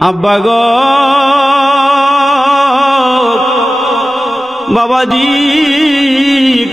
আব্বা গো। বাবাজি,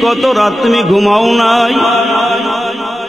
কত রাত তুমি ঘুমাও নাই?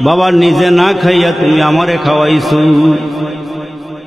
বাবা, নিজে না খাইয়া তুমি আমারে খাওয়াইছো।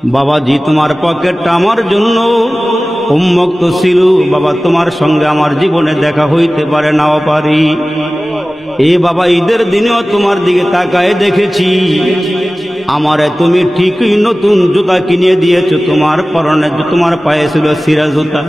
বাবাজি, তোমার পকেটটা আমার জন্য। উন্মুক্ত ছিল। বাবা, তোমার সঙ্গে আমার জীবনে দেখা হইতে পারে নাও পারি। এ বাবা, ঈদের দিনেও তোমার দিকে তাকায় দেখেছি। আমারে তুমি ঠিকই নতুন জুতা কিনে দিয়েছ, তোমার পরনে তোমার পায়ে ছিল সিরা জুতা।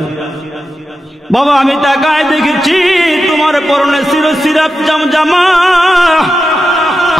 বাবা, আমি তাকায় দেখেছি, তোমার পরনে ছিল সিরাপ জাম জামা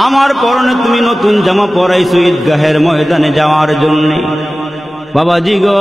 আমার পরনে তুমি নতুন জামা পরাইছো ঈদগাহের ময়দানে যাওয়ার জন্য। বাবাজি গো,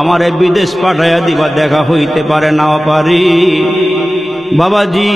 আমারে বিদেশ পাঠাইয়া দিবা, দেখা হইতে পারে নাও পারি বাবাজি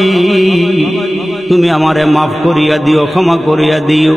তুমি আমারে মাফ করিয়া দিও, ক্ষমা করিয়া দিও।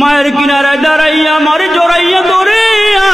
মায়ের কিনারে দাঁড়াইয়া আমার জড়াইয়া দৌড়িয়া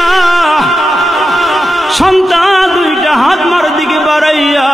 সন্তান দুইটা হাত মার দিকে বাড়াইয়া,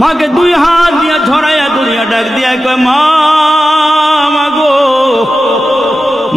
মাকে দুই হাত দিয়া ছড়াইয়া দুনিয়া ডাক দিয়া কয়, মা মাগো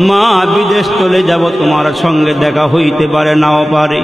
মা বিদেশ চলে যাব, তোমার সঙ্গে দেখা হইতে পারে নাও পারে।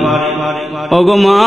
ওগো মা,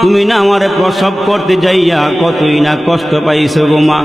তুমি না আমারে প্রসব করতে যাইয়া কতই না কষ্ট পাইছো গো মা।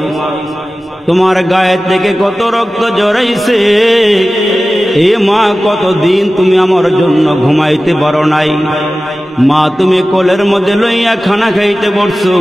তোমার গায়ের থেকে কত রক্ত জড়াইছে এ মা, কতদিন তুমি আমার জন্য ঘুমাইতে পারো নাই? মা, তুমি কোলের মধ্যে লইয়া খানা খাইতে বসছো।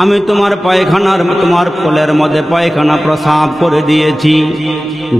আমি তোমার পায়খানার, তোমার কোলের মধ্যে পায়খানা প্রসাব করে দিয়েছি।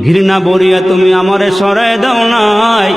ঘৃণা বরিয়া তুমি আমারে সরাই দাও নাই।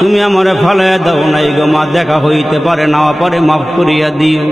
তুমি আমারে ফালাই দাও নাই গো মা, দেখা হইতে পারে না পারে মাফ করিয়া দিও।